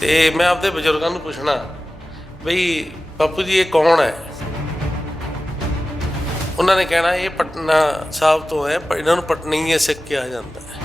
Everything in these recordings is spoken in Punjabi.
ਤੇ ਮੈਂ ਆਪਦੇ ਬਜ਼ੁਰਗਾਂ ਨੂੰ ਪੁੱਛਣਾ ਬਈ ਬਾਪੂ ਜੀ, ਇਹ ਕੌਣ ਹੈ? ਉਹਨਾਂ ਨੇ ਕਹਿਣਾ ਇਹ ਪਟਨਾ ਸਾਹਿਬ ਤੋਂ ਹੈ ਇਹਨਾਂ ਨੂੰ ਪਟਨੀਏ ਸਿੱਖ ਕਿਹਾ ਜਾਂਦਾ ਹੈ।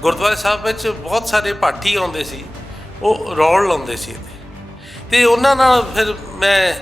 ਗੁਰਦੁਆਰੇ ਸਾਹਿਬ ਵਿੱਚ ਬਹੁਤ ਸਾਰੇ ਪਾਠੀ ਆਉਂਦੇ ਸੀ, ਉਹ ਰੌਲ ਲਾਉਂਦੇ ਸੀ ਇੱਥੇ। ਤੇ ਉਹਨਾਂ ਨਾਲ ਫਿਰ ਮੈਂ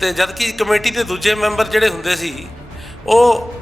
ਤੇ ਜਦ ਕਿ ਕਮੇਟੀ ਦੇ ਦੂਜੇ ਮੈਂਬਰ ਜਿਹੜੇ ਹੁੰਦੇ ਸੀ, ਉਹ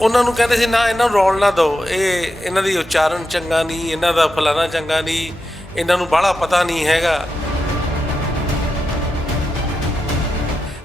ਉਹਨਾਂ ਨੂੰ ਕਹਿੰਦੇ ਸੀ, ਨਾ, ਇਹਨਾਂ ਨੂੰ ਰੌਲ ਨਾ ਦਿਓ। ਇਹ, ਇਹਨਾਂ ਦੀ ਉਚਾਰਨ ਚੰਗਾ ਨਹੀਂ, ਇਹਨਾਂ ਦਾ ਫਲਾਣਾ ਚੰਗਾ ਨਹੀਂ, ਇਹਨਾਂ ਨੂੰ ਬਾਹਲਾ ਪਤਾ ਨਹੀਂ ਹੈਗਾ।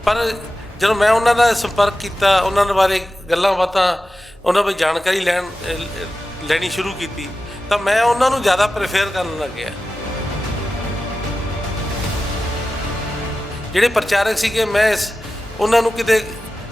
ਪਰ ਜਦੋਂ ਮੈਂ ਉਹਨਾਂ ਦਾ ਸੰਪਰਕ ਕੀਤਾ, ਉਹਨਾਂ ਦੇ ਬਾਰੇ ਗੱਲਾਂ ਬਾਤਾਂ, ਉਹਨਾਂ ਬਾਰੇ ਜਾਣਕਾਰੀ ਲੈਣ ਲੈਣੀ ਸ਼ੁਰੂ ਕੀਤੀ, ਤਾਂ ਮੈਂ ਉਹਨਾਂ ਨੂੰ ਜ਼ਿਆਦਾ ਪ੍ਰੇਫਰ ਕਰਨ ਲੱਗਿਆ। ਜਿਹੜੇ ਪ੍ਰਚਾਰਕ ਸੀਗੇ, ਮੈਂ ਇਸ- ਉਹਨਾਂ ਨੂੰ ਕਿਤੇ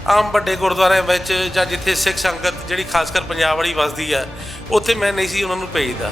ਆਮ ਵੱਡੇ ਗੁਰਦੁਆਰਿਆਂ ਵਿੱਚ ਜਾਂ ਜਿੱਥੇ ਸਿੱਖ ਸੰਗਤ ਜਿਹੜੀ ਖਾਸ ਕਰ ਪੰਜਾਬ ਵਾਲੀ ਵਸਦੀ ਆ, ਉੱਥੇ ਮੈਂ ਨਹੀਂ ਸੀ ਉਹਨਾਂ ਨੂੰ ਭੇਜਦਾ।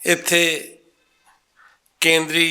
ਇੱਥੇ ਕੇਂਦਰੀ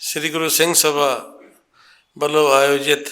ਸ੍ਰੀ ਗੁਰੂ ਸਿੰਘ ਸਭਾ ਵੱਲੋਂ ਆਯੋਜਿਤ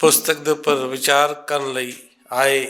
ਪੁਸਤਕ ਦੇ ਉੱਪਰ ਵਿਚਾਰ ਕਰਨ ਲਈ ਆਏ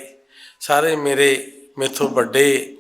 ਸਾਰੇ ਮੇਰੇ ਮੇਥੋਂ ਵੱਡੇ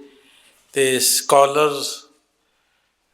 ਤੇ ਸਕਾਲਰਸ,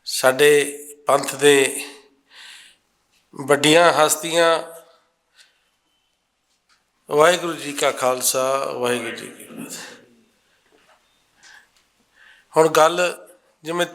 ਸਾਡੇ ਪੰਥ ਦੇ ਵੱਡੀਆਂ ਹਸਤੀਆਂ। ਵਾਹਿਗੁਰੂ ਜੀ ਕਾ ਖਾਲਸਾ, ਵਾਹਿਗੁਰੂ ਜੀ ਕੀ ਫਤਿਹ। ਹੁਣ ਗੱਲ ਜਿਵੇਂ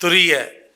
ਤੁਰੀ ਹੈ,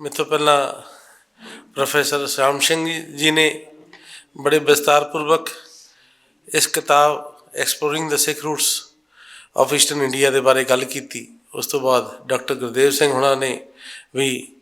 ਮੇਥੋਂ ਪਹਿਲਾਂ ਪ੍ਰੋਫੈਸਰ ਸ਼ਾਮ ਸਿੰਘ ਜੀ ਨੇ ਬੜੇ ਵਿਸਤਾਰਪੂਰਵਕ ਇਸ ਕਿਤਾਬ exploring the Sikh roots of eastern India ਦੇ ਬਾਰੇ ਗੱਲ ਕੀਤੀ। ਉਸ ਤੋਂ ਬਾਅਦ ਡਾਕਟਰ ਗੁਰਦੇਵ ਸਿੰਘ ਹੁਣਾਂ ਨੇ ਵੀ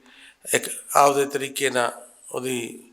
ਇੱਕ ਆਪਦੇ ਤਰੀਕੇ ਨਾਲ ਉਹਦੀ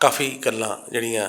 ਕਾਫੀ ਗੱਲਾਂ ਜਿਹੜੀਆਂ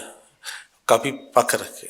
ਕਾਫੀ ਪੱਕ ਰੱਖੇ।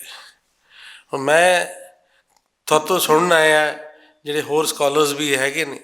ਹੁਣ ਮੈਂ ਤੁਹਾਤੋਂ ਸੁਣਨ ਆਇਆ ਜਿਹੜੇ ਹੋਰ ਸਕਾਲਰਸ ਵੀ ਹੈਗੇ ਨੇ,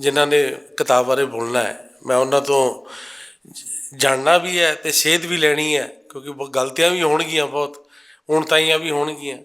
ਜਿਨ੍ਹਾਂ ਨੇ ਕਿਤਾਬ ਬਾਰੇ ਬੋਲਣਾ ਹੈ। ਮੈਂ ਉਹਨਾਂ ਤੋਂ ਜਾਣਨਾ ਵੀ ਹੈ ਤੇ ਸੇਧ ਵੀ ਲੈਣੀ ਹੈ, ਕਿਉਂਕਿ ਬਹੁਤ ਗਲਤੀਆਂ ਵੀ ਹੋਣਗੀਆਂ ਬਹੁਤ ਹੁਣ ਤਾਈਆਂ ਵੀ ਹੋਣਗੀਆਂ।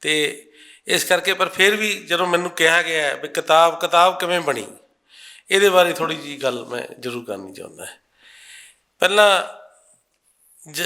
ਤੇ ਇਸ ਕਰਕੇ ਪਰ ਫਿਰ ਵੀ ਜਦੋਂ ਮੈਨੂੰ ਕਿਹਾ ਗਿਆ ਵੀ ਕਿਤਾਬ ਕਿਤਾਬ ਕਿਵੇਂ ਬਣੀ? ਇਹਦੇ ਬਾਰੇ ਥੋੜੀ ਜੀ ਗੱਲ ਮੈਂ ਜ਼ਰੂਰ ਕਰਨੀ ਚਾਹੁੰਦਾ ਹਾਂ। ਪਹਿਲਾਂ ਜ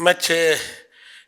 ਮੈਂ ਛੇ-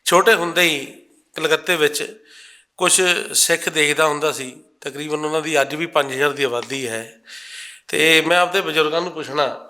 ਛੋਟੇ ਹੁੰਦੇ ਹੀ ਕਲਕੱਤੇ ਵਿੱਚ ਕੁਝ ਸਿੱਖ ਦੇਖਦਾ ਹੁੰਦਾ ਸੀ, ਤਕਰੀਬਨ ਉਹਨਾਂ ਦੀ ਅੱਜ ਵੀ 5000 ਦੀ ਆਬਾਦੀ ਹੈ। ਤੇ ਮੈਂ ਆਪਦੇ ਬਜ਼ੁਰਗਾਂ ਨੂੰ ਪੁੱਛਣਾ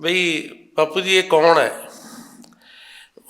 ਬਈ, ਬਾਪੂ ਜੀ ਇਹ ਕੌਣ ਹੈ?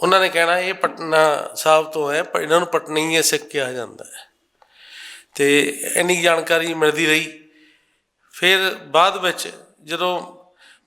ਉਹਨਾਂ ਨੇ ਕਹਿਣਾ ਇਹ ਪਟਨਾ ਸਾਹਿਬ ਤੋਂ ਹੈ ਪਰ ਇਹਨਾਂ ਨੂੰ ਪਟਨੀਏ ਸਿੱਖ ਕਿਹਾ ਜਾਂਦਾ ਹੈ। ਤੇ ਇੰਨੀ ਜਾਣਕਾਰੀ ਮਿਲਦੀ ਰਹੀ। ਫਿਰ ਬਾਅਦ ਵਿੱਚ ਜਦੋਂ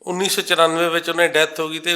1994 ਵਿੱਚ ਉਹਨੇ ਡੈਥ ਹੋ ਗਈ ਤੇ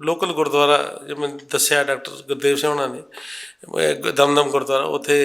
ਲੋਕਲ ਗੁਰਦੁਆਰਾ, ਜਿਵੇਂ ਦੱਸਿਆ ਡਾਕਟਰ ਗੁਰਦੇਵ ਸਿੰਘ ਉਹਨਾਂ ਨੇ ਦਮਦਮ ਗੁਰਦੁਆਰਾ, ਉੱਥੇ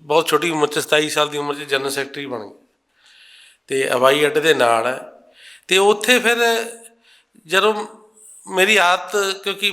ਬਹੁਤ ਛੋਟੀ ਉਮਰ 'ਚ 27 ਸਾਲ ਦੀ ਉਮਰ 'ਚ ਜਨਰਲ ਸੈਕਟਰੀ ਬਣ ਗਏ ਤੇ ਹਵਾਈ ਅੱਡੇ ਦੇ ਨਾਲ ਹੈ। ਤੇ ਉੱਥੇ ਫਿਰ ਜਦੋਂ ਮੇਰੀ ਆਦਤ, ਕਿਉਂਕਿ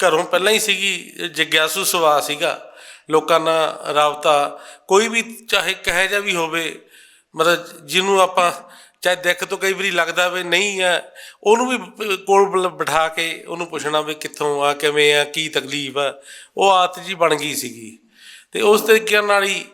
ਘਰੋਂ ਪਹਿਲਾਂ ਹੀ ਸੀਗੀ, ਜਿਗਿਆਸੂ ਸੁਭਾਅ ਸੀਗਾ, ਲੋਕਾਂ ਨਾਲ ਰਾਬਤਾ, ਕੋਈ ਵੀ ਚਾਹੇ ਕਹੇ ਜਾ ਵੀ ਹੋਵੇ ਮਤਲਬ ਜਿਹਨੂੰ ਆਪਾਂ ਚਾਹੇ ਦਿੱਖ ਤੋਂ ਕਈ ਵਾਰੀ ਲੱਗਦਾ ਵੀ ਨਹੀਂ ਆ ਉਹਨੂੰ ਵੀ ਕੋਲ ਬਲ- ਬਿਠਾ ਕੇ ਉਹਨੂੰ ਪੁੱਛਣਾ ਵੀ ਕਿੱਥੋਂ ਆ, ਕਿਵੇਂ ਆ, ਕੀ ਤਕਲੀਫ ਆ। ਉਹ ਆਦਤ ਜੀ ਬਣ ਗਈ ਸੀਗੀ। ਤੇ ਉਸ ਤਰੀਕੇ ਨਾਲ ਹੀ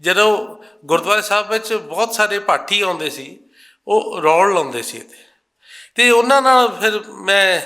ਜਦੋਂ ਗੁਰਦੁਆਰੇ ਸਾਹਿਬ ਵਿੱਚ ਬਹੁਤ ਸਾਰੇ ਪਾਠੀ ਆਉਂਦੇ ਸੀ, ਉਹ ਰੌਲ ਲਾਉਂਦੇ ਸੀ ਇੱਥੇ। ਤੇ ਉਹਨਾਂ ਨਾਲ ਫਿਰ ਮੈਂ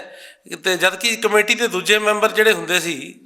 ਤੇ ਜਦ ਕਿ ਕਮੇਟੀ ਦੇ ਦੂਜੇ ਮੈਂਬਰ ਜਿਹੜੇ ਹੁੰਦੇ ਸੀ,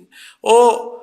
ਉਹ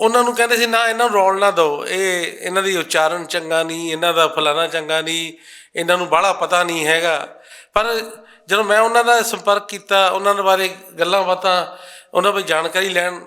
ਉਹਨਾਂ ਨੂੰ ਕਹਿੰਦੇ ਸੀ, ਨਾ, ਇਹਨਾਂ ਨੂੰ ਰੋਲ ਨਾ ਦਿਓ। ਇਹ, ਇਹਨਾਂ ਦੀ ਉਚਾਰਨ ਚੰਗਾ ਨਹੀਂ, ਇਹਨਾਂ ਦਾ ਫਲਾਣਾ ਚੰਗਾ ਨਹੀਂ, ਇਹਨਾਂ ਨੂੰ ਬਾਹਲਾ ਪਤਾ ਨਹੀਂ ਹੈਗਾ। ਪਰ ਜਦੋਂ ਮੈਂ ਉਹਨਾਂ ਦਾ ਸੰਪਰਕ ਕੀਤਾ, ਉਹਨਾਂ ਦੇ ਬਾਰੇ ਗੱਲਾਂ ਬਾਤਾਂ, ਉਹਨਾਂ ਬਾਰੇ ਜਾਣਕਾਰੀ ਲੈਣ,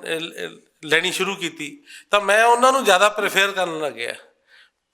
ਲੈਣੀ ਸ਼ੁਰੂ ਕੀਤੀ, ਤਾਂ ਮੈਂ ਉਹਨਾਂ ਨੂੰ ਜ਼ਿਆਦਾ ਪ੍ਰੇਫਰ ਕਰਨ ਲੱਗਿਆ।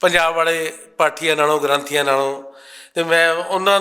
ਪੰਜਾਬ ਵਾਲੇ ਪਾਠੀਆਂ ਨਾਲੋਂ, ਗ੍ਰੰਥੀਆਂ ਨਾਲੋਂ। ਤੇ ਮੈਂ ਉਹਨਾਂ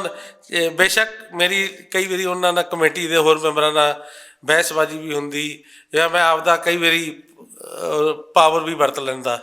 ਬੇਸ਼ੱਕ ਮੇਰੀ ਕਈ ਵਾਰੀ ਉਹਨਾਂ ਨਾਲ ਕਮੇਟੀ ਦੇ ਹੋਰ ਮੈਂਬਰਾਂ ਨਾਲ ਬਹਿਸਬਾਜ਼ੀ ਵੀ ਹੁੰਦੀ, ਜਾਂ ਮੈਂ ਆਪਦਾ ਕਈ ਵਾਰੀ ਪਾਵਰ ਵੀ ਵਰਤ ਲੈਂਦਾ।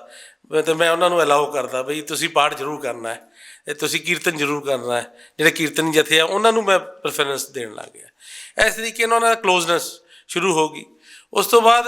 ਤੇ ਮੈਂ ਉਹਨਾਂ ਨੂੰ ਅਲਾਉ ਕਰਦਾ ਬਈ ਤੁਸੀਂ ਪਾਠ ਜ਼ਰੂਰ ਕਰਨਾ ਹੈ, ਤੇ ਤੁਸੀਂ ਕੀਰਤਨ ਜ਼ਰੂਰ ਕਰਨਾ ਹੈ। ਜਿਹੜੇ ਕੀਰਤਨ ਜਥੇ ਆ, ਉਹਨਾਂ ਨੂੰ ਮੈਂ ਪ੍ਰੈਫਰੈਂਸ ਦੇਣ ਲੱਗ ਗਿਆ। ਇਸ ਤਰੀਕੇ ਨਾਲ ਉਹਨਾਂ ਦਾ ਕਲੋਜ਼ਨੈਸ ਸ਼ੁਰੂ ਹੋ ਗਈ। ਉਸ ਤੋਂ ਬਾਅਦ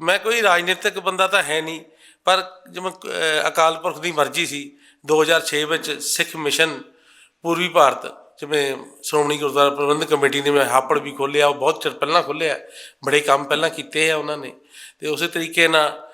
ਮੈਂ ਕੋਈ ਰਾਜਨੀਤਿਕ ਬੰਦਾ ਤਾਂ ਹੈ ਨਹੀਂ, ਪਰ ਜਿਵੇਂ ਅਕਾਲ ਪੁਰਖ ਦੀ ਮਰਜ਼ੀ ਸੀ 2006 ਵਿੱਚ ਸਿੱਖ ਮਿਸ਼ਨ, ਪੂਰਬੀ ਭਾਰਤ ਜਿਵੇਂ ਸ਼੍ਰੋਮਣੀ ਗੁਰਦੁਆਰਾ ਪ੍ਰਬੰਧਕ ਕਮੇਟੀ ਨੇ ਮੈਂ ਹਾਪੜ ਵੀ ਖੋਲ੍ਹਿਆ, ਉਹ ਬਹੁਤ ਚਿਰ ਪਹਿਲਾਂ ਖੋਲ੍ਹਿਆ, ਬੜੇ ਕੰਮ ਪਹਿਲਾਂ ਕੀਤੇ ਆ ਉਹਨਾਂ ਨੇ। ਤੇ ਉਸੇ ਤਰੀਕੇ ਨਾਲ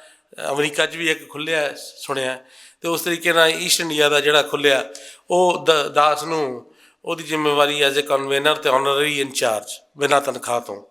ਅਮਰੀਕਾ 'ਚ ਵੀ ਇੱਕ ਖੁੱਲਿਆ ਸੁਣਿਆ। ਤੇ ਉਸ ਤਰੀਕੇ ਨਾਲ ਈਸਟ ਇੰਡੀਆ ਦਾ ਜਿਹੜਾ ਖੁੱਲਿਆ ਉਹ ਦ- ਦਾਸ ਨੂੰ ਉਹਦੀ ਜ਼ਿੰਮੇਵਾਰੀ ਐਜ਼ ਅ ਕਨਵੀਨਰ ਤੇ ਆਨਰਰੀ ਇਨਚਾਰਜ ਬਿਨਾਂ ਤਨਖਾਹ ਤੋਂ।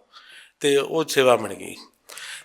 ਤੇ ਉਹ ਸੇਵਾ ਮਿਲ ਗਈ।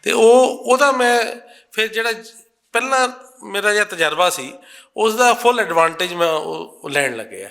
ਤੇ ਉਹ, ਉਹਦਾ ਮੈਂ ਫਿਰ ਜਿਹੜਾ ਪਹਿਲਾਂ ਮੇਰਾ ਜਿਹੜਾ ਤਜਰਬਾ ਸੀ ਉਸ ਦਾ ਫੁੱਲ ਐਡਵਾਂਟੇਜ ਮੈਂ ਉਹ ਲੈਣ ਲੱਗਿਆ।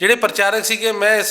ਜਿਹੜੇ ਪ੍ਰਚਾਰਕ ਸੀਗੇ, ਮੈਂ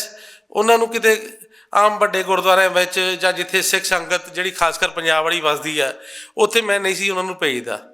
ਉਹਨਾਂ ਨੂੰ ਕਿਤੇ ਆਮ ਵੱਡੇ ਗੁਰਦੁਆਰਿਆਂ ਵਿੱਚ ਜਾਂ ਜਿੱਥੇ ਸਿੱਖ ਸੰਗਤ ਜਿਹੜੀ ਖਾਸ ਕਰ ਪੰਜਾਬ ਵਾਲੀ ਵਸਦੀ ਆ, ਉੱਥੇ ਮੈਂ ਨਹੀਂ ਸੀ ਉਹਨਾਂ ਨੂੰ ਭੇਜਦਾ।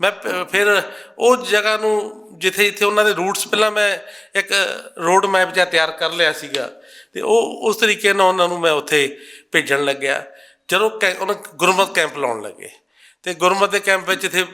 ਮੈਂ ਫਿਰ ਉਹ ਜਗ੍ਹਾ ਨੂੰ ਜਿੱਥੇ ਜਿੱਥੇ ਉਹਨਾਂ ਦੇ ਰੂਟਸ ਪਹਿਲਾਂ ਮੈਂ ਇੱਕ ਰੋਡ ਮੈਪ ਜਿਹਾ ਤਿਆਰ ਕਰ ਲਿਆ ਸੀਗਾ, ਤੇ ਉਹ ਉਸ ਤਰੀਕੇ ਨਾਲ ਉਹਨਾਂ ਨੂੰ ਮੈਂ ਉੱਥੇ ਭੇਜਣ ਲੱਗਿਆ। ਜਦੋਂ ਕੈ- ਉਹਨਾਂ ਗੁਰਮਤ ਕੈਂਪ ਲਾਉਣ ਲੱਗੇ, ਤੇ ਗੁਰਮਤ ਦੇ ਕੈਂਪ ਵਿੱਚ ਇੱਥੇ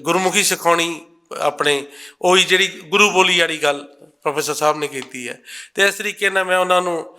ਗੁਰਮੁਖੀ ਸਿਖਾਉਣੀ ਆਪਣੇ, ਉਹੀ ਜਿਹੜੀ ਗੁਰੂ ਬੋਲੀ ਵਾਲੀ ਗੱਲ ਪ੍ਰੋਫੈਸਰ ਸਾਹਿਬ ਨੇ ਕੀਤੀ ਹੈ। ਤੇ ਇਸ ਤਰੀਕੇ ਨਾਲ ਮੈਂ ਉਹਨਾਂ ਨੂੰ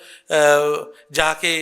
ਜਾ ਕੇ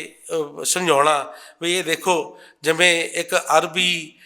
ਸਮਝਾਉਣਾ ਵੀ ਇਹ ਦੇਖੋ, ਜਿਵੇਂ ਇੱਕ ਅਰਬੀ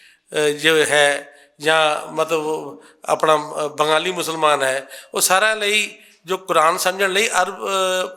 ਜੋ ਹੈ ਜਾਂ ਮਤਲਬ ਆਪਣਾ ਬੰਗਾਲੀ ਮੁਸਲਮਾਨ ਹੈ, ਉਹ ਸਾਰਿਆਂ ਲਈ ਜੋ ਕੁਰਾਨ ਸਮਝਣ ਲਈ ਅਰਬ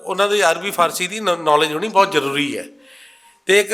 ਉਹਨਾਂ ਦੀ ਅਰਬੀ ਫਾਰਸੀ ਦੀ ਨੌਲੇਜ ਹੋਣੀ ਬਹੁਤ ਜ਼ਰੂਰੀ ਹੈ। ਤੇ ਇੱਕ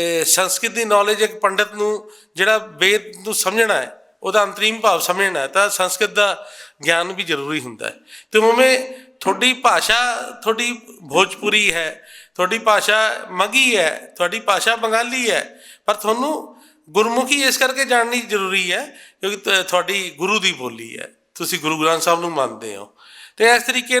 ਸੰਸਕ੍ਰਿਤ ਦੀ ਨੌਲੇਜ ਇੱਕ ਪੰਡਤ ਨੂੰ ਜਿਹੜਾ ਵੇਦ ਨੂੰ ਸਮਝਣਾ ਹੈ ਉਹਦਾ ਅੰਤਰੀਮ ਭਾਵ ਸਮਝਣਾ ਤਾਂ ਸੰਸਕ੍ਰਿਤ ਦਾ ਗਿਆਨ ਵੀ ਜ਼ਰੂਰੀ ਹੁੰਦਾ ਹੈ। ਤੇ ਉਵੇਂ ਤੁਹਾਡੀ ਭਾਸ਼ਾ, ਤੁਹਾਡੀ ਭੋਜਪੁਰੀ ਹੈ, ਤੁਹਾਡੀ ਭਾਸ਼ਾ ਮਗੀ ਹੈ, ਤੁਹਾਡੀ ਭਾਸ਼ਾ ਬੰਗਾਲੀ ਹੈ, ਪਰ ਤੁਹਾਨੂੰ ਗੁਰਮੁਖੀ ਇਸ ਕਰਕੇ ਜਾਣਨੀ ਜ਼ਰੂਰੀ ਹੈ, ਕਿਉਂਕਿ ਤੁਹਾਡੀ ਗੁਰੂ ਦੀ ਬੋਲੀ ਹੈ। ਤੁਸੀਂ ਗੁਰੂ ਗ੍ਰੰਥ ਸਾਹਿਬ ਨੂੰ ਮੰਨਦੇ ਹੋ। ਤੇ ਇਸ ਤਰੀਕੇ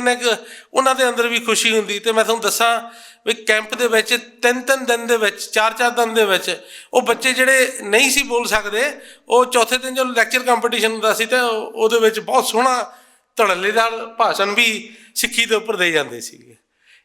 ਨਾਲ ਉਹਨਾਂ ਦੇ ਅੰਦਰ ਵੀ ਖੁਸ਼ੀ ਹੁੰਦੀ ਤੇ ਮੈਂ ਤੁਹਾਨੂੰ ਦੱਸਾਂ ਵੀ ਕੈਂਪ ਦੇ ਵਿੱਚ ਤਿੰਨ ਤਿੰਨ ਦਿਨ ਦੇ ਵਿੱਚ, ਚਾਰ ਚਾਰ ਦਿਨ ਦੇ ਵਿੱਚ ਉਹ ਬੱਚੇ ਜਿਹੜੇ ਨਹੀਂ ਸੀ ਬੋਲ ਸਕਦੇ, ਉਹ ਚੌਥੇ ਦਿਨ ਜਦੋਂ ਲੈਕਚਰ ਕੰਪੀਟੀਸ਼ਨ ਹੁੰਦਾ ਸੀ ਤਾਂ ਉਹਦੇ ਵਿੱਚ ਬਹੁਤ ਸੋਹਣਾ ਧੜੱਲੇਦਾਰ ਭਾਸ਼ਣ ਵੀ ਸਿੱਖੀ ਦੇ ਉੱਪਰ ਦੇ ਜਾਂਦੇ ਸੀਗੇ।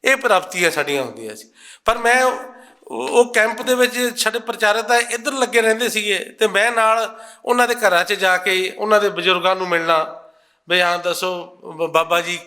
ਇਹ ਪ੍ਰਾਪਤੀਆਂ ਸਾਡੀਆਂ ਹੁੰਦੀਆਂ ਸੀ। ਪਰ ਮੈਂ ਉਹ ਕੈਂਪ ਦੇ ਵਿੱਚ ਸਾਡੇ ਪ੍ਰਚਾਰਕ ਤਾਂ ਇੱਧਰ ਲੱਗੇ ਰਹਿੰਦੇ ਸੀਗੇ ਤੇ ਮੈਂ ਨਾਲ ਉਹਨਾਂ ਦੇ ਘਰਾਂ 'ਚ ਜਾ ਕੇ ਉਹਨਾਂ ਦੇ ਬਜ਼ੁਰਗਾਂ ਨੂੰ ਮਿਲਣਾ, ਵੀ ਹਾਂ ਦੱਸੋ, ਬ- ਬਾਬਾ ਜੀ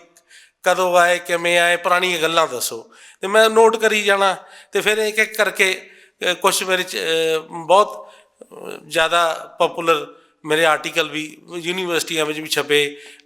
ਕਦੋਂ ਆਏ, ਕਿਵੇਂ ਆਏ, ਪੁਰਾਣੀਆਂ ਗੱਲਾਂ ਦੱਸੋ। ਤੇ ਮੈਂ ਨੋਟ ਕਰੀ ਜਾਣਾ ਤੇ ਫਿਰ ਇੱਕ ਇੱਕ ਕਰਕੇ ਕੁਝ ਮੇਰੇ 'ਚ ਬਹੁਤ ਜ਼ਿਆਦਾ ਪਪੂਲਰ ਮੇਰੇ ਆਰਟੀਕਲ ਵੀ ਯੂਨੀਵਰਸਿਟੀਆਂ ਵਿੱਚ ਵੀ ਛਪੇ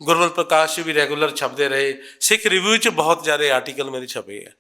ਗੁਰਮਤਿ ਪ੍ਰਕਾਸ਼ ਵੀ ਰੈਗੂਲਰ ਛਪਦੇ ਰਹੇ, ਸਿੱਖ ਰਿਵਿਊ 'ਚ ਬਹੁਤ ਜ਼ਿਆਦਾ ਆਰਟੀਕਲ ਮੇਰੇ ਛਪੇ ਆ।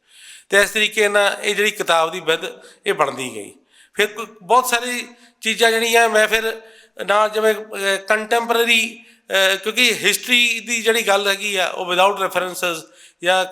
ਤੇ ਇਸ ਤਰੀਕੇ ਨਾਲ ਇਹ ਜਿਹੜੀ ਕਿਤਾਬ ਦੀ ਵਿਧ, ਇਹ ਬਣਦੀ ਗਈ। ਫਿਰ ਬਹੁਤ ਸਾਰੀ ਚੀਜ਼ਾਂ ਜਿਹੜੀਆਂ ਮੈਂ ਫਿਰ ਨਾਲ ਜਿਵੇਂ ਕੰਟੈਂਪਰਰੀ ਕਿਉਂਕਿ ਹਿਸਟਰੀ ਦੀ ਜਿਹੜੀ ਗੱਲ ਹੈਗੀ ਆ, ਉਹ ਵਿਦਆਊਟ ਰੈਫਰੈਂਸਸ ਜਾਂ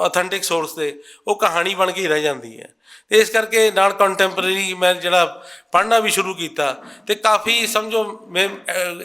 ਆਥੈਂਟਿਕ ਸੋਰਸ ਤੇ, ਉਹ ਕਹਾਣੀ ਬਣ ਕੇ ਹੀ ਰਹਿ ਜਾਂਦੀ ਹੈ। ਤੇ ਇਸ ਕਰਕੇ ਨਾਲ ਕੰਟੈਂਪਰੇਰੀ ਮੈਂ ਜਿਹੜਾ ਪੜ੍ਹਨਾ ਵੀ ਸ਼ੁਰੂ ਕੀਤਾ, ਤੇ ਕਾਫੀ ਸਮਝੋ ਮੈਂ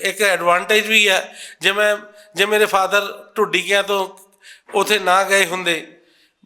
ਇੱਕ ਐਡਵਾਂਟੇਜ ਵੀ ਹੈ। ਜੇ ਮੈਂ, ਜੇ ਮੇਰੇ ਫਾਦਰ ਢੁੱਡੀਕਿਆਂ ਤੋਂ ਉਥੇ ਨਾ ਗਏ ਹੁੰਦੇ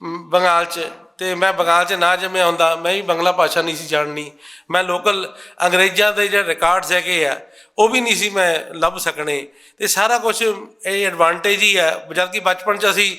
ਬੰਗਾਲ 'ਚ, ਤੇ ਮੈਂ ਬੰਗਾਲ 'ਚ ਨਾ ਜੰਮਿਆ ਹੁੰਦਾ, ਮੈਂ ਵੀ ਬੰਗਲਾ ਭਾਸ਼ਾ ਨਹੀਂ ਸੀ ਜਾਣਨੀ। ਮੈਂ ਲੋਕਲ ਅੰਗਰੇਜ਼ਾਂ ਦੇ ਜਿਹੜੇ ਰਿਕਾਰਡਸ ਹੈਗੇ ਆ, ਉਹ ਵੀ ਨਹੀਂ ਸੀ ਮੈਂ ਲੱਭ ਸਕਣੇ। ਤੇ ਸਾਰਾ ਕੁਝ ਇਹ ਐਡਵਾਂਟੇਜ ਹੀ ਹੈ ਜਦ ਕਿ ਬਚਪਨ 'ਚ ਅਸੀਂ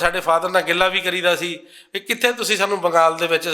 ਸਾਡੇ ਫਾਦਰ ਨਾਲ ਗਿੱਲਾ ਵੀ ਕਰੀਦਾ ਸੀ ਵੀ ਕਿੱਥੇ ਤੁਸੀਂ ਸਾਨੂੰ ਬੰਗਾਲ ਦੇ ਵਿੱਚ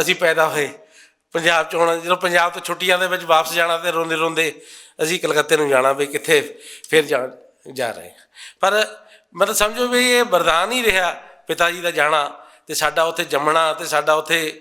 ਅਸੀਂ ਪੈਦਾ ਹੋਏ। ਪੰਜਾਬ 'ਚ ਹੋਣਾ ਜਦੋਂ ਪੰਜਾਬ ਤੋਂ ਛੁੱਟੀਆਂ ਦੇ ਵਿੱਚ ਵਾਪਸ ਜਾਣਾ ਤੇ ਰੋਂਦੇ ਰੋਂਦੇ ਅਸੀਂ ਕਲਕੱਤੇ ਨੂੰ ਜਾਣਾ ਵੀ ਕਿੱਥੇ ਫਿਰ ਜਾ ਜਾ ਰਹੇ ਪਰ ਮਤਲਬ ਸਮਝੋ ਵੀ ਇਹ ਵਰਦਾਨ ਹੀ ਰਿਹਾ ਪਿਤਾ ਜੀ ਦਾ ਜਾਣਾ ਤੇ ਸਾਡਾ ਉੱਥੇ ਜੰਮਣਾ ਤੇ ਸਾਡਾ ਉੱਥੇ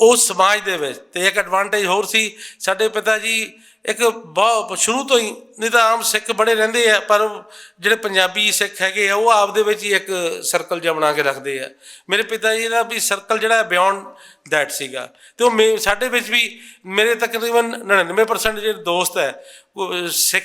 ਉਸ ਸਮਾਜ ਦੇ ਵਿੱਚ ਤੇ ਇੱਕ ਐਡਵਾਂਟੇਜ ਹੋਰ ਸੀ, ਸਾਡੇ ਪਿਤਾ ਜੀ ਇੱਕ ਬਹੁਤ ਸ਼ੁਰੂ ਤੋਂ ਹੀ, ਨਹੀਂ ਤਾਂ ਆਮ ਸਿੱਖ ਬੜੇ ਰਹਿੰਦੇ ਆ, ਪਰ ਜਿਹੜੇ ਪੰਜਾਬੀ ਸਿੱਖ ਹੈਗੇ ਆ, ਉਹ ਆਪ ਦੇ ਵਿੱਚ ਹੀ ਇੱਕ ਸਰਕਲ ਜਿਹਾ ਬਣਾ ਕੇ ਰੱਖਦੇ ਆ। ਮੇਰੇ ਪਿਤਾ ਜੀ ਦਾ ਵੀ ਸਰਕਲ ਜਿਹੜਾ ਬਿਯੋਂਡ ਦੈਟ ਸੀਗਾ। ਤੇ ਉਹ ਮੇ- ਸਾਡੇ ਵਿੱਚ ਵੀ ਮੇਰੇ ਤਕਰੀਬਨ 99% ਜਿਹੜੇ ਦੋਸਤ ਹੈ, ਉਹ ਸਿੱਖ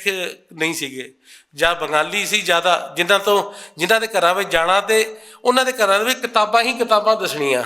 ਨਹੀਂ ਸੀਗੇ। ਜਾਂ ਬੰਗਾਲੀ ਸੀ ਜ਼ਿਆਦਾ, ਜਿਨ੍ਹਾਂ ਤੋਂ, ਜਿਨ੍ਹਾਂ ਦੇ ਘਰਾਂ ਵਿੱਚ ਜਾਣਾ ਤੇ ਉਹਨਾਂ ਦੇ ਘਰਾਂ ਦੇ ਵਿੱਚ ਕਿਤਾਬਾਂ ਹੀ ਕਿਤਾਬਾਂ ਦੱਸਣੀਆਂ।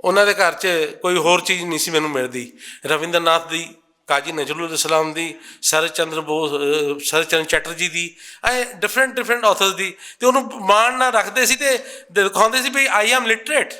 ਉਹਨਾਂ ਦੇ ਘਰ 'ਚ ਕੋਈ ਹੋਰ ਚੀਜ਼ ਨਹੀਂ ਸੀ ਮੈਨੂੰ ਮਿਲਦੀ। ਰਵਿੰਦਰਨਾਥ ਦੀ ਕਾਜੀ ਨਜ਼ਰੁਲ ਇਸਲਾਮ ਦੀ ਸਰਚ ਚੰਦਰ ਬੋਸ ਅਹ, ਚੰਦਰ ਚੈਟਰਜੀ ਦੀ ਐ ਡਿਫਰੈਂਟ ਡਿਫਰੈਂਟ ਆਥਰਸ ਦੀ ਤੇ ਉਹਨੂੰ ਮਾਣ ਨਾਲ ਰੱਖਦੇ ਸੀ ਤੇ ਦਿਖਾਉਂਦੇ ਸੀ ਵੀ ਆਈ ਐਮ ਲਿਟਰੇਟ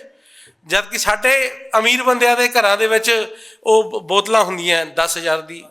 ਜਦ ਕਿ ਸਾਡੇ ਅਮੀਰ ਬੰਦਿਆਂ ਦੇ ਘਰਾਂ ਦੇ ਵਿੱਚ ਉਹ ਬੋਤਲਾਂ ਹੁੰਦੀਆਂ 10000 ਦੀ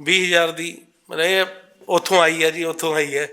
20000 ਦੀ ਮਤਲਬ ਉੱਥੋਂ ਆਈ ਹੈ ਜੀ, ਉੱਥੋਂ ਆਈ ਹੈ।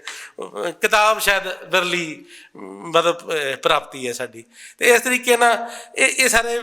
ਕਿਤਾਬ ਸ਼ਾਇਦ ਬਿਰਲੀ ਮਤਲਬ ਪ੍ਰਾਪਤੀ ਹੈ ਸਾਡੀ। ਤੇ ਇਸ ਤਰੀਕੇ ਨਾਲ ਇਹ ਇਹ ਸਾਰੇ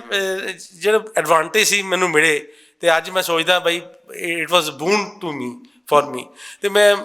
ਜਿਹੜੇ ਐਡਵਾਂਟੇਜ ਸੀ ਮੈਨੂੰ ਮਿਲੇ, ਤੇ ਅੱਜ ਮੈਂ ਸੋਚਦਾ ਬਈ it was boon to me for me ਤੇ ਮੈਂ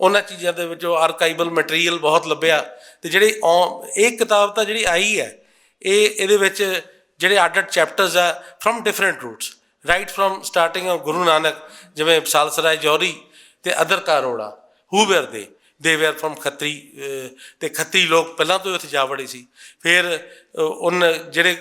ਉਹਨਾਂ ਚੀਜ਼ਾਂ ਦੇ ਵਿੱਚੋਂ ਆਰਕਾਈਵਲ ਮਟੀਰੀਅਲ ਬਹੁਤ ਲੱਭਿਆ। ਤੇ ਜਿਹੜੀ ਔ- ਇਹ ਕਿਤਾਬ ਤਾਂ ਜਿਹੜੀ ਆਈ ਹੈ, ਇਹ, ਇਹਦੇ ਵਿੱਚ ਜਿਹੜੇ ਅੱਡ ਚੈਪਟਰਸ ਆ from different roots right from starting of Guru Nanak, ਜਿਵੇਂ ਸਾਲਸਰਾਏ ਜੌਹਰੀ ਤੇ ਅਦਰਕਾ ਅਰੋੜਾ ਹੂ ਵੇਅਰ ਦੇ ਦੇ ਵੇਰ ਫਰਮ ਖੱਤਰੀ ਅਹ, ਤੇ ਖੱਤਰੀ ਲੋਕ ਪਹਿਲਾਂ ਤੋਂ ਹੀ ਉੱਥੇ ਜਾ ਵੜੇ ਸੀ। ਫਿਰ ਅਹ, ਜਿਹੜੇ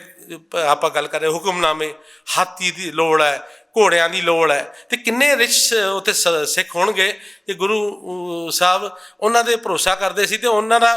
ਆਪਾਂ ਗੱਲ ਕਰ ਰਹੇ ਹੁਕਮਨਾਮੇ ਹਾਥੀ ਦੀ ਲੋੜ ਹੈ ਘੋੜਿਆਂ ਦੀ ਲੋੜ ਹੈ ਤੇ ਕਿੰਨੇ ਰਿਚ ਉੱਥੇ ਸ- ਸਿੱਖ ਹੋਣਗੇ ਕਿ ਗੁਰੂ ਸਾਹਿਬ ਉਹਨਾਂ ਦੇ ਭਰੋਸਾ ਕਰਦੇ ਸੀ ਤੇ ਉਹਨਾਂ ਦਾ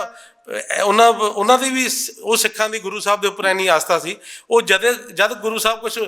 ਉਹਨਾਂ ਉਹਨਾਂ ਦੀ ਵੀ ਉਹ ਸਿੱਖਾਂ ਦੀ ਗੁਰੂ ਸਾਹਿਬ ਦੇ ਉੱਪਰ ਇੰਨੀ ਆਸਥਾ ਸੀ। ਉਹ ਜਦ ਜਦ ਗੁਰੂ ਸਾਹਿਬ ਕੁਝ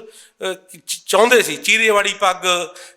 ਚਾਹੁੰਦੇ ਸੀ ਚੀਰੇਵਾੜੀ ਪੱਗ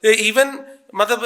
ਤੇ ਈਵਨ ਮਤਲਬ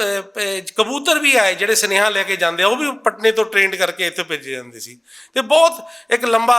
ਕਬੂਤਰ ਵੀ ਆਏ ਜਿਹੜੇ ਸੁਨੇਹਾ ਲੈ ਕੇ ਜਾਂਦੇ ਆ, ਉਹ ਵੀ ਪਟਨੇ ਤੋਂ ਟ੍ਰੇਨਡ ਕਰਕੇ ਇੱਥੇ ਭੇਜੇ ਜਾਂਦੇ ਸੀ। ਤੇ ਬਹੁਤ ਇੱਕ ਲੰਬਾ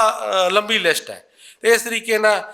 ਲੰਬੀ ਲਿਸਟ ਹੈ। ਤੇ ਇਸ ਤਰੀਕੇ ਨਾਲ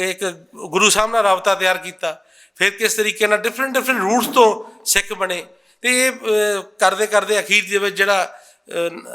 ਇੱਕ ਗੁਰੂ ਸਾਹਿਬ ਨਾਲ ਰਾਬਤਾ ਤਿਆਰ ਕੀਤਾ। ਫਿਰ ਕਿਸ ਤਰੀਕੇ ਨਾਲ ਡਿਫਰੈਂਟ ਡਿਫਰੈਂਟ ਰੂਟਸ ਤੋਂ ਸਿੱਖ ਬਣੇ। ਤੇ ਇਹ ਕਰਦੇ ਕਰਦੇ ਅਖੀਰ ਦੇ ਵਿੱਚ ਜਿਹੜਾ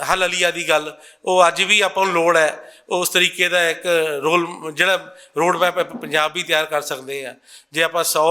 ਹਲ ਅਲੀਆ ਦੀ ਗੱਲ, ਉਹ ਅੱਜ ਵੀ ਆਪਾਂ ਨੂੰ ਲੋੜ ਹੈ। ਉਸ ਤਰੀਕੇ ਦਾ ਇੱਕ ਰੋਲ, ਜਿਹੜਾ ਰੋਡ ਮੈਪ ਪੰਜਾਬ ਵੀ ਤਿਆਰ ਕਰ ਸਕਦੇ ਆ ਜੇ ਆਪਾਂ 100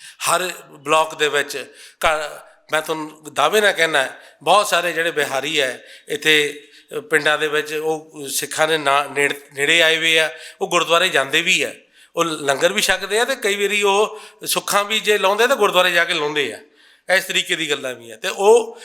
ਹਰ ਬਲਾਕ ਦੇ ਵਿੱਚ ਘਰ- ਮੈਂ ਤੁਹਾਨੂੰ ਦਾਅਵੇ ਨਾਲ ਕਹਿਣਾ ਬਹੁਤ ਸਾਰੇ ਜਿਹੜੇ ਬਿਹਾਰੀ ਹੈ, ਇੱਥੇ ਪਿੰਡਾਂ ਦੇ ਵਿੱਚ ਉਹ ਸਿੱਖਾਂ ਦੇ ਨਾ- ਨੇੜ- ਨੇੜੇ ਆਏ ਹੋਏ ਆ, ਉਹ ਗੁਰਦੁਆਰੇ ਜਾਂਦੇ ਵੀ ਆ। ਉਹ ਲੰਗਰ ਵੀ ਛਕਦੇ ਆ ਤੇ ਕਈ ਵਾਰੀ ਉਹ ਸੁੱਖਾਂ ਵੀ ਜੇ ਲਾਉਂਦੇ ਤਾਂ ਗੁਰਦੁਆਰੇ ਜਾ ਕੇ ਲਾਉਂਦੇ ਆ। ਇਸ ਤਰੀਕੇ ਦੀ ਗੱਲਾਂ ਵੀ ਆ। ਤੇ ਉਹ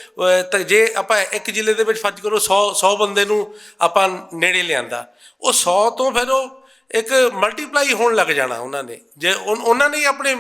ਜੇ ਆਪਾਂ ਇੱਕ ਜ਼ਿਲ੍ਹੇ ਦੇ ਵਿੱਚ ਫਰਜ਼ ਕਰੋ 100 100 ਬੰਦੇ ਨੂੰ ਆਪਾਂ ਨੇੜੇ ਲਿਆਂਦਾ, ਉਹ 100 ਤੋਂ ਫਿਰ ਉਹ ਇੱਕ ਮਲਟੀਪਲਾਈ ਹੋਣ ਲੱਗ ਜਾਣਾ ਉਹਨਾਂ ਨੇ। ਜੇ ਉਨ- ਉਹਨਾਂ ਨੇ ਆਪਣੇ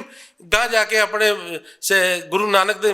ਗਾਂ ਜਾ ਕੇ ਆਪਣੇ, ਸ- ਗੁਰੂ ਨਾਨਕ ਦੇ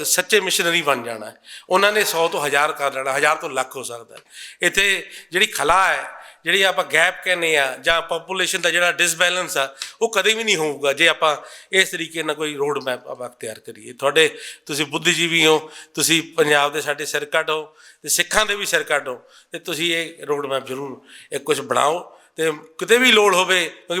ਸੱਚੇ ਮਿਸ਼ਨਰੀ ਬਣ ਜਾਣਾ। ਉਹਨਾਂ ਨੇ 100 ਤੋਂ ਹਜ਼ਾਰ ਕਰ ਲੈਣਾ, ਹਜ਼ਾਰ ਤੋਂ ਲੱਖ ਹੋ ਸਕਦਾ। ਇੱਥੇ ਜਿਹੜੀ ਖਲਾ ਹੈ, ਜਿਹੜੀ ਆਪਾਂ ਗੈਪ ਕਹਿੰਦੇ ਆ ਜਾਂ ਪੋਪੂਲੇਸ਼ਨ ਦਾ ਜਿਹੜਾ ਡਿਸਬੈਲੈਂਸ ਆ, ਉਹ ਕਦੇ ਵੀ ਨਹੀਂ ਹੋਊਗਾ, ਜੇ ਆਪਾਂ ਇਸ ਤਰੀਕੇ ਨਾਲ ਕੋਈ ਰੋਡ ਮੈਪ ਆਪਾਂ ਤਿਆਰ ਕਰੀਏ। ਤੁਹਾਡੇ, ਤੁਸੀਂ ਬੁੱਧੀਜੀਵੀ ਹੋ, ਤੁਸੀਂ ਪੰਜਾਬ ਦੇ ਸਾਡੇ ਸਿਰ ਕੱਢ ਹੋ ਤੇ ਸਿੱਖਾਂ ਦੇ ਵੀ ਸਿਰ ਕੱਢ ਹੋ ਤੇ ਤੁਸੀਂ ਇਹ ਰੋਡ ਮੈਪ ਜ਼ਰੂਰ ਇੱਕ ਕੁਝ ਬਣਾਓ। ਤੇ ਕਿਤੇ ਵੀ ਲੋੜ ਹੋਵੇ, ਕਿਉਂਕਿ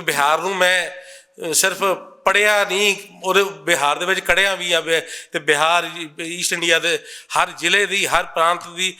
ਬਿਹਾਰ ਨੂੰ ਮੈਂ ਸਿਰਫ ਪੜਿਆ ਨਹੀਂ ਉਹਦੇ ਬਿਹਾਰ ਦੇ ਵਿੱਚ ਕੜਿਆ ਵੀ ਆ, ਬਿ- ਤੇ ਬਿਹਾਰ ਈਸਟ ਇੰਡੀਆ ਦੇ ਹਰ ਜ਼ਿਲ੍ਹੇ ਦੀ, ਹਰ ਪ੍ਰਾਂਤ ਦੀ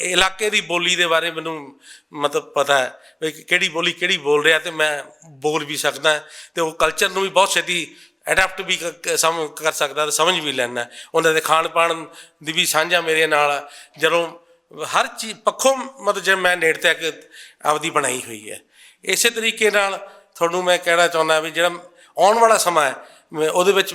ਇਲਾਕੇ ਦੀ ਬੋਲੀ ਦੇ ਬਾਰੇ ਮੈਨੂੰ ਮਤਲਬ ਪਤਾ ਹੈ, ਵੀ ਕਿਹੜੀ ਬੋਲੀ ਕਿਹੜੀ ਬੋਲ ਰਿਹਾ ਤੇ ਮੈਂ ਬੋਲ ਵੀ ਸਕਦਾ ਤੇ ਉਹ ਕਲਚਰ ਨੂੰ ਵੀ ਬਹੁਤ ਛੇਤੀ ਅਡਾਪਟ ਵੀ ਕ- ਸਮ ਕਰ ਸਕਦਾ ਤੇ ਸਮਝ ਵੀ ਲੈਣਾ ਉਹਨਾਂ ਦੇ ਖਾਣ ਪਾਣ ਦੀ ਵੀ ਸਾਂਝਾ ਮੇਰੇ ਨਾਲ ਜਦੋਂ ਹਰ ਚੀਜ਼ ਪੱਖੋਂ ਮਤਲਬ ਜੇ ਮੈਂ ਨੇੜ ਤੱਕ ਆਪਦੀ ਬਣਾਈ ਹੋਈ ਹੈ। ਇਸੇ ਤਰੀਕੇ ਨਾਲ ਤੁਹਾਨੂੰ ਮੈਂ ਕਹਿਣਾ ਚਾਹੁੰਦਾ ਵੀ ਜਿਹੜਾ ਆਉਣ ਵਾਲਾ ਸਮਾਂ ਹੈ, ਮੈਂ- ਉਹਦੇ ਵਿੱਚ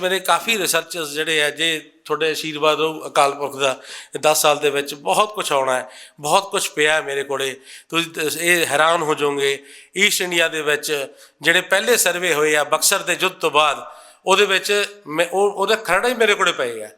ਮੇਰੇ ਕਾਫੀ ਰਿਸਰਚਰਸ ਜਿਹੜੇ ਆ, ਜੇ ਤੁਹਾਡੇ ਆਸ਼ੀਰਵਾਦ ਹੋ ਅਕਾਲ ਪੁਰਖ ਦਾ 10 ਸਾਲ ਦੇ ਵਿੱਚ ਬਹੁਤ ਕੁਝ ਆਉਣਾ ਹੈ, ਬਹੁਤ ਕੁਝ ਪਿਆ ਹੈ ਮੇਰੇ ਕੋਲੇ। ਤੁਸੀਂ ਇਹ ਹੈਰਾਨ ਹੋ ਜਾਓਗੇ ਈਸਟ ਇੰਡੀਆ ਦੇ ਵਿੱਚ ਜਿਹੜੇ ਪਹਿਲੇ ਸਰਵੇ ਹੋਏ ਆ ਬਕਸਰ ਦੇ ਯੁੱਧ ਤੋਂ ਬਾਅਦ, ਉਹਦੇ ਵਿੱਚ ਮੈਂ, ਉਹ, ਉਹਦੇ ਖਰੜੇ ਹੀ ਮੇਰੇ ਕੋਲੇ ਪਏ ਆ।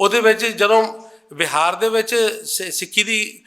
ਉਹਦੇ ਵਿੱਚ ਜਦੋਂ ਬਿਹਾਰ ਦੇ ਵਿੱਚ ਸਿ- ਸਿੱਖੀ ਦੀ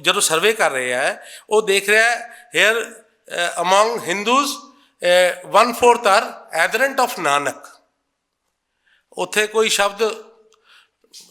ਜਦੋਂ ਸਰਵੇ ਕਰ ਰਿਹਾ ਆ ਉਹ ਦੇਖ ਰਿਹਾ here among Hindus 1/4 are adherent of Nanak ਉੱਥੇ ਕੋਈ ਸ਼ਬਦ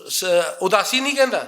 ਸ- ਉਦਾਸੀ ਨਹੀਂ ਕਹਿੰਦਾ।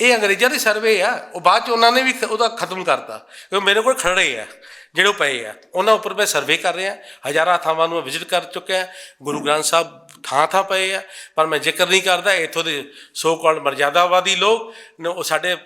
ਇਹ ਅੰਗਰੇਜ਼ਾਂ ਦੇ ਸਰਵੇ ਆ, ਉਹ ਬਾਅਦ ਚ ਉਹਨਾਂ ਨੇ ਵੀ ਉਹਦਾ ਖਤਮ ਕਰਤਾ। ਕਿਉਂਕਿ ਮੇਰੇ ਕੋਲ ਖੜੇ ਆ, ਜਿਹੜੇ ਉਹ ਪਏ ਆ। ਉਹਨਾਂ ਉੱਪਰ ਮੈਂ ਸਰਵੇ ਕਰ ਰਿਹਾ, ਹਜ਼ਾਰਾਂ ਥਾਵਾਂ ਨੂੰ ਵਿਜ਼ਿਟ ਕਰ ਚੁੱਕਿਆ। ਗੁਰੂ ਗ੍ਰੰਥ ਸਾਹਿਬ ਥਾਂ ਥਾਂ ਪਏ ਆ। ਪਰ ਮੈਂ ਜ਼ਿਕਰ ਨਹੀਂ ਕਰਦਾ, ਇੱਥੋਂ ਦੇ ਸੋ ਕਾਲਡ ਮਰਜ਼ਾਦਾਵਾਦੀ ਲੋਕ ਉਹ ਸਾਡੇ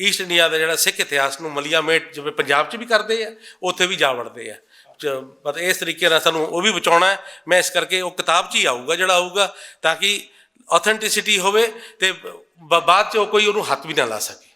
ਈਸਟ ਇੰਡੀਆ ਦਾ ਜਿਹੜਾ ਸਿੱਖ ਇਤਿਹਾਸ ਨੂੰ ਮਲੀਆ ਮੇਟ ਜਿਵੇਂ ਪੰਜਾਬ 'ਚ ਵੀ ਕਰਦੇ ਆ, ਉੱਥੇ ਵੀ ਜਾ ਵੜਦੇ ਆ। ਚ- ਮਤਲਬ ਇਸ ਤਰੀਕੇ ਨਾਲ ਸਾਨੂੰ ਉਹ ਵੀ ਬਚਾਉਣਾ ਹੈ। ਮੈਂ ਇਸ ਕਰਕੇ ਉਹ ਕਿਤਾਬ 'ਚ ਹੀ ਆਊਗਾ, ਜਿਹੜਾ ਆਊਗਾ, ਤਾਂ ਕਿ ਆਥੈਂਟਿਸਿਟੀ ਹੋਵੇ ਤੇ ਬਾਅਦ 'ਚ ਉਹ ਕੋਈ ਉਹਨੂੰ ਹੱਥ ਵੀ ਨਾ ਲਾ ਸਕੇ।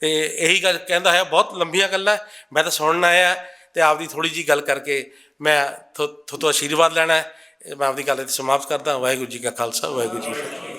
ਤੇ ਇਹੀ ਗੱਲ ਕਹਿੰਦਾ ਹੈ ਬਹੁਤ ਲੰਬੀਆਂ ਗੱਲਾਂ, ਮੈਂ ਤਾਂ ਸੁਣਨ ਆਇਆ ਤੇ ਆਪਦੀ ਥੋੜੀ ਜੀ ਗੱਲ ਕਰਕੇ ਮੈਂ ਥੋ- ਥੋ ਤੋਂ ਆਸ਼ੀਰਵਾਦ ਲੈਣਾ ਹੈ। ਮੈਂ ਆਪਦੀ ਗੱਲ ਇੱਥੇ ਸਮਾਪਤ ਕਰਦਾ ਵਾਹਿਗੁਰੂ ਜੀ ਕਾ ਖਾਲਸਾ ਵਾਹਿਗੁਰੂ ਜੀ ਕੀ ਫਤਿਹ।